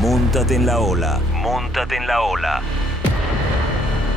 Móntate en la ola. Móntate en la ola.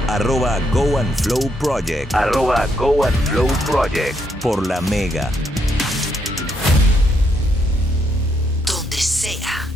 Arroba Go and Flow Project. Arroba Go and Flow Project. Por la Mega. Donde sea.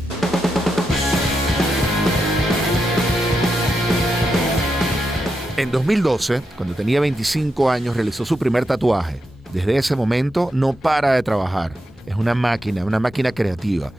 En 2012, cuando tenía 25 años, realizó su primer tatuaje. Desde ese momento no para de trabajar. Es una máquina, una máquina creativa.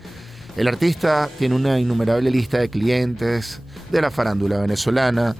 El artista tiene una innumerable lista de clientes de la farándula venezolana,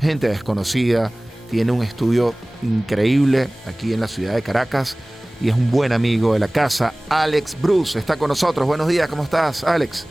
gente desconocida, tiene un estudio increíble aquí en la ciudad de Caracas y es un buen amigo de la casa. Alex Bruce está con nosotros. Buenos días, ¿cómo estás, Alex?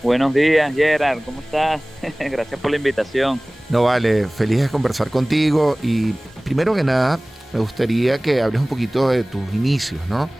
Buenos días, Gerard, ¿cómo estás? Gracias por la invitación. No vale, feliz de conversar contigo y primero que nada me gustaría que hables un poquito de tus inicios, ¿no?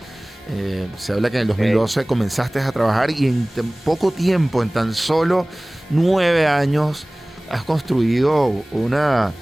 Eh, se habla que en el 2012 comenzaste a trabajar y en poco tiempo, en tan solo nueve años, has construido una,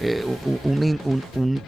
eh,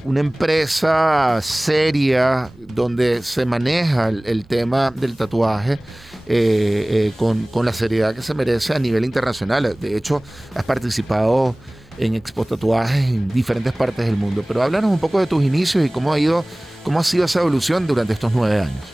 una empresa seria donde se maneja el, tema del tatuaje eh, con, con, la seriedad que se merece a nivel internacional. De hecho, has participado en Expo Tatuajes en diferentes partes del mundo. Pero háblanos un poco de tus inicios y cómo ha ido, cómo ha sido esa evolución durante estos nueve años.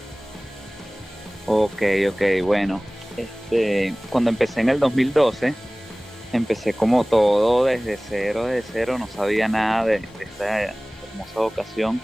Ok, ok, bueno. Este, cuando empecé en el 2012, empecé como todo desde cero, desde cero, no sabía nada de, esta hermosa ocasión.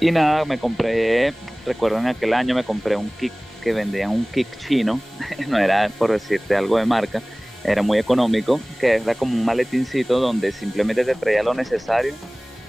Y nada, me compré, recuerdo en aquel año me compré un kick que vendían un kick chino, no era por decirte algo de marca, era muy económico, que era como un maletincito donde simplemente te traía lo necesario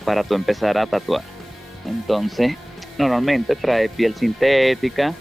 para tú empezar a tatuar. Entonces, normalmente trae piel sintética,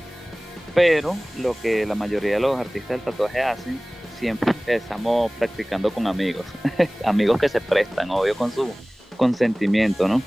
pero lo que la mayoría de los artistas del tatuaje hacen, siempre estamos practicando con amigos, amigos que se prestan, obvio, con su consentimiento, ¿no?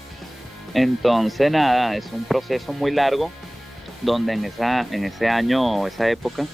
Entonces, nada, es un proceso muy largo donde en, esa, en ese año o esa época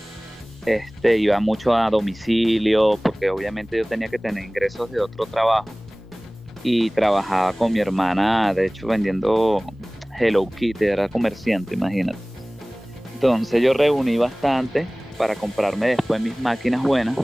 este, iba mucho a domicilio, porque obviamente yo tenía que tener ingresos de otro trabajo. Y trabajaba con mi hermana, de hecho, vendiendo Hello Kitty, era comerciante, imagínate. Entonces yo reuní bastante para comprarme después mis máquinas buenas.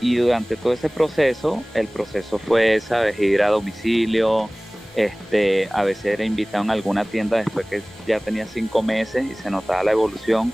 Y durante todo ese proceso, el proceso fue, sabes, ir a domicilio, este, a veces era invitado en alguna tienda después que ya tenía cinco meses y se notaba la evolución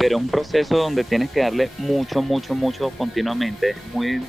pero es un proceso donde tienes que darle mucho, mucho, mucho continuamente. Es muy,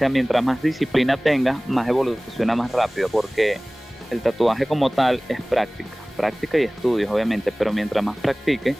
sea, mientras más disciplina tengas, más evoluciona más rápido, porque el tatuaje como tal es práctica, práctica y estudios, obviamente, pero mientras más practique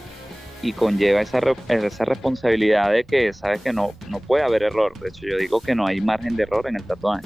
y conlleva esa, esa responsabilidad de que sabes que no, no puede haber error. De hecho, yo digo que no hay margen de error en el tatuaje.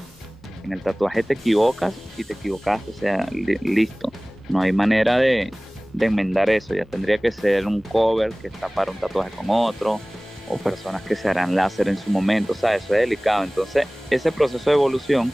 En el tatuaje te equivocas y te equivocaste, o sea, listo. No hay manera de, de enmendar eso. Ya tendría que ser un cover que está para un tatuaje con otro, o personas que se harán láser en su momento. O sea, eso es delicado. Entonces, ese proceso de evolución,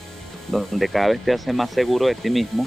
donde cada vez te hace más seguro de ti mismo,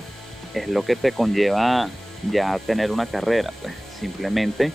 es lo que te conlleva ya tener una carrera. Pues simplemente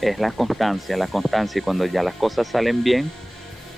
es la constancia, la constancia. Y cuando ya las cosas salen bien,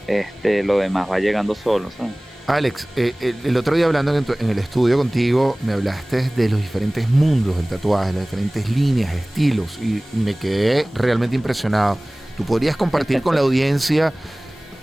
este, lo demás va llegando solo. ¿sabes? Alex, eh, el, otro día hablando en, el estudio contigo, me hablaste de los diferentes mundos del tatuaje, las diferentes líneas, estilos, y me quedé realmente impresionado. ¿Tú podrías compartir con la audiencia,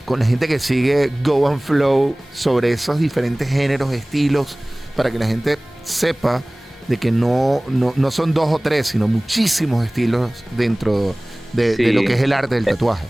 con la gente que sigue Go and Flow, sobre esos diferentes géneros, estilos, para que la gente sepa de que no, no, son dos o tres, sino muchísimos estilos dentro de, de lo que es el arte del tatuaje?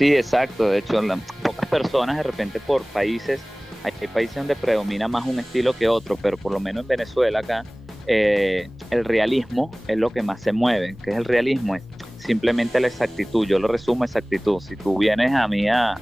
Sí, exacto. De hecho, la, pocas personas de repente por países, hay, países donde predomina más un estilo que otro, pero por lo menos en Venezuela acá, eh, el realismo es lo que más se mueve. ¿Qué es el realismo? Es simplemente la exactitud. Yo lo resumo exactitud. Si tú vienes a mí a,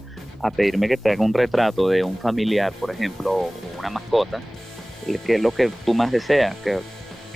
pedirme que te haga un retrato de un familiar, por ejemplo, o una mascota, ¿qué es lo que tú más deseas? que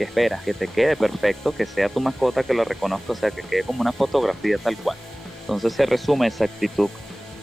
esperas? Que te quede perfecto, que sea tu mascota, que lo reconozca, o sea, que quede como una fotografía tal cual. Entonces se resume esa actitud.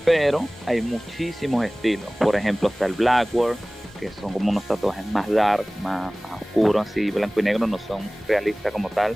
Pero hay muchísimos estilos. Por ejemplo, está el Blackboard, que son como unos tatuajes más dark, más, oscuros, así blanco y negro, no son realistas como tal.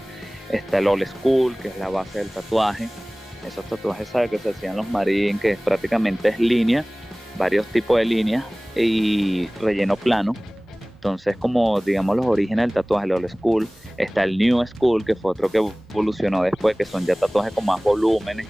Está el Old School, que es la base del tatuaje. Esos tatuajes ¿sabes? que se hacían los marines, que prácticamente es línea, varios tipos de líneas y relleno plano. Entonces, como digamos los orígenes del tatuaje, el Old School. Está el New School, que fue otro que evolucionó después, que son ya tatuajes con más volúmenes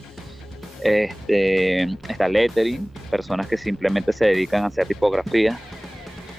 Este, está lettering, personas que simplemente se dedican a hacer tipografía.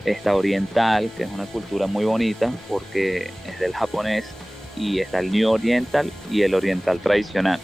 Está oriental, que es una cultura muy bonita porque es del japonés. Y está el New Oriental y el oriental tradicional.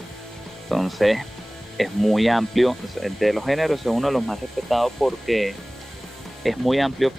Entonces es muy amplio. De los géneros es uno de los más respetados porque es muy amplio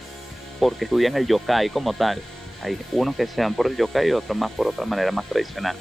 porque estudian el yokai como tal. Hay unos que se van por el yokai y otros más por otra manera más tradicional.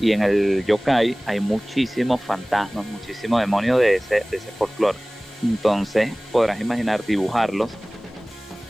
Y en el yokai hay muchísimos fantasmas, muchísimos demonios de ese, de ese folclore. Entonces podrás imaginar dibujarlos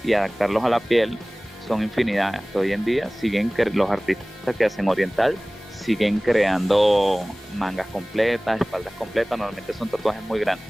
y adaptarlos a la piel. Son infinidades. Hoy en día siguen los artistas que hacen oriental siguen creando mangas completas, espaldas completas. Normalmente son tatuajes muy grandes.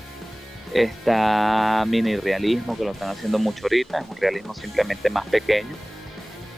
Está mini realismo que lo están haciendo mucho ahorita. Es un realismo simplemente más pequeño.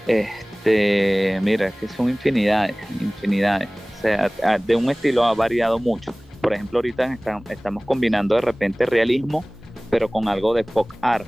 Este, mira, es que son infinidades, infinidades sea, de un estilo ha variado mucho. Por ejemplo, ahorita estamos combinando de repente realismo, pero con algo de pop art,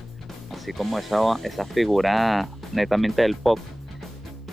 así como esa, esa figura netamente del pop.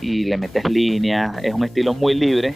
Y le metes líneas, es un estilo muy libre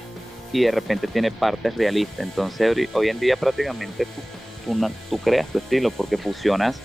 y de repente tiene partes realistas. Entonces, hoy en día prácticamente tú, creas tu estilo porque fusionas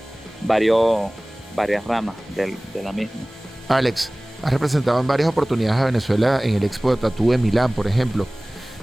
varios, varias ramas de, de la misma. Alex, has representado en varias oportunidades a Venezuela en el Expo de Tatú de Milán, por ejemplo.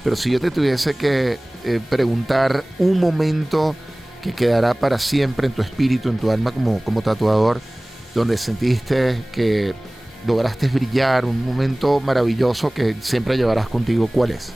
Pero si yo te tuviese que eh, preguntar un momento que quedará para siempre en tu espíritu, en tu alma como, como tatuador, donde sentiste que lograste brillar, un momento maravilloso que siempre llevarás contigo, ¿cuál es?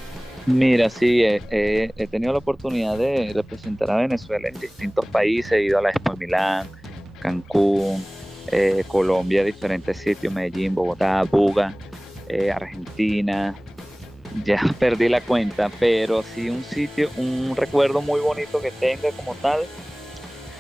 Mira, sí, he tenido la oportunidad de representar a Venezuela en distintos países, he ido a la Expo Milán, Cancún, eh, Colombia, diferentes sitios, Medellín, Bogotá, Buga, eh, Argentina, ya perdí la cuenta, pero sí un sitio, un recuerdo muy bonito que tenga como tal,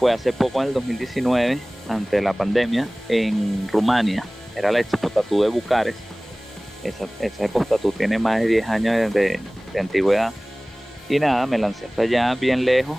fue hace poco en el 2019, ante la pandemia, en Rumania. Era la Expo Tatú de Bucares. Esa, esa Expo tiene más de 10 años de, antigüedad. Y nada, me lancé hasta allá bien lejos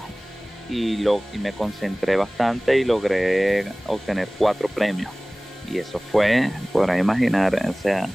y, lo, y me concentré bastante y logré obtener cuatro premios. Y eso fue, podrán imaginar, o sea,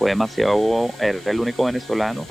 fue demasiado, era el único venezolano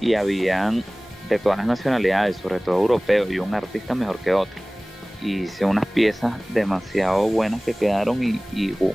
y habían de todas las nacionalidades, sobre todo europeos, y un artista mejor que otro. Y hice unas piezas demasiado buenas que quedaron y,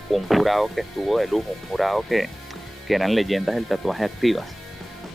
un jurado que estuvo de lujo, un jurado que, que eran leyendas del tatuaje activas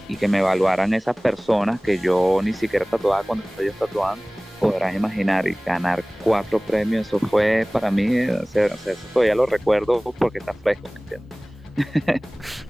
y que me evaluaran esas personas que yo ni siquiera tatuaba cuando ellos tatuando, podrás imaginar y ganar cuatro premios, eso fue para mí, o eso todavía lo recuerdo porque está fresco, ¿me entiendes?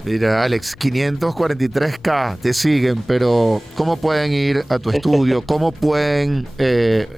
Mira, Alex, 543K te siguen, pero ¿cómo pueden ir a tu estudio? ¿Cómo pueden, eh,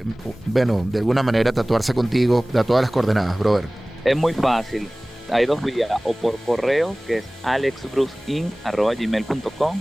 bueno, de alguna manera tatuarse contigo? Da todas las coordenadas, brother. Es muy fácil. Hay dos vías, o por correo, que es alexbrucein.gmail.com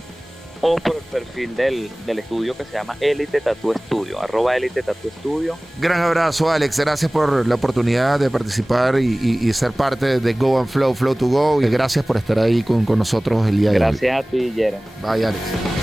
o por el perfil del, estudio que se llama Elite Tattoo Studio, arroba Elite Tattoo Studio. Gran abrazo, Alex. Gracias por la oportunidad de participar y, ser parte de Go and Flow, Flow to Go. Y gracias por estar ahí con, con nosotros el día de hoy. Gracias a ti, Jeren. Bye, Alex.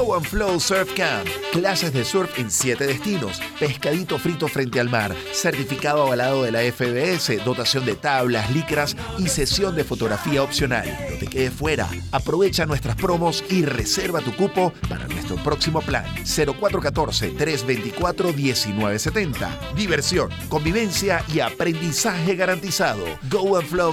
Flow Surf Camp. Clases de surf en siete destinos. Pescadito frito frente al mar. Certificado avalado de la FBS. Dotación de tablas, licras y sesión de fotografía opcional. No te quedes fuera. Aprovecha nuestras promos y reserva tu cupo para nuestro próximo plan. 0414-324-1970. Diversión, convivencia y aprendizaje garantizado. Go and Flow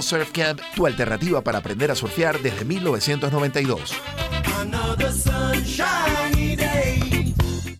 Surf Camp, tu alternativa para aprender a surfear desde 1992. another sunshine.